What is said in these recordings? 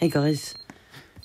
Hey guys,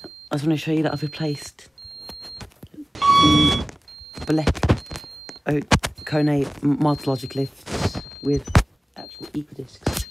I just want to show you that I've replaced the Black Kone Multilogic lifts with actual EcoDiscs.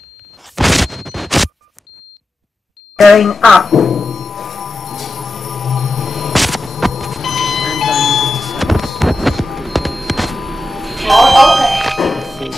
Going up. Oh, okay.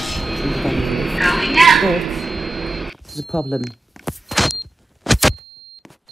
Going down. There's a problem.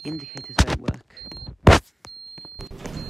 Indicators don't work.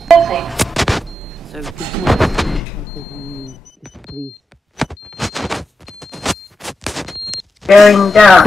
Perfect. So please? Going down.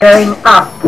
Going up.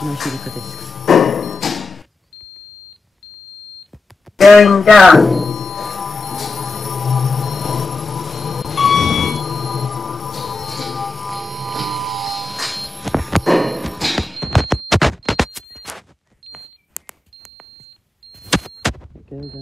木の響きですダンダン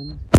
ン